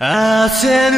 焦る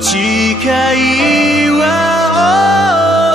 誓いは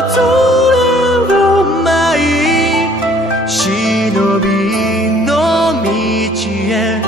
恐れを舞い。忍びの道へ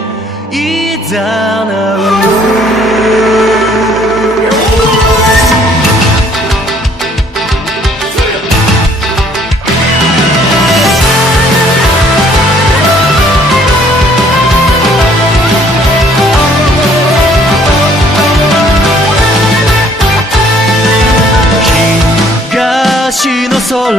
いざなう。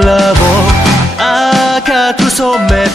空を赤く染めて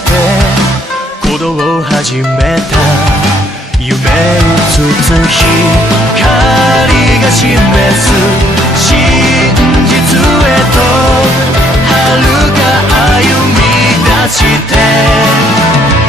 鼓動を始めた。夢うつつ光が示す真実へと遥か歩み出して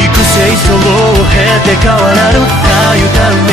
幾世層を経て変わらぬたゆた願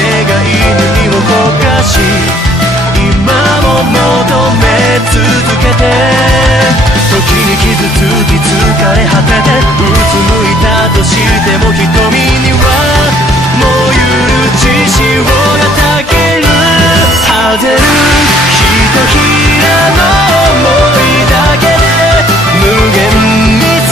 いに身を焦がし今も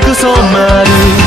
く染まる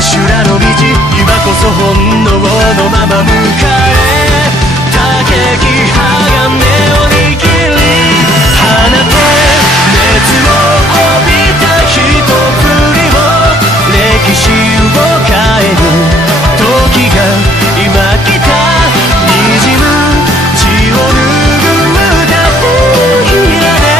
修羅の道今こそ本能のまま向かう。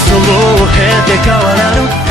幾世層を経て変わらぬ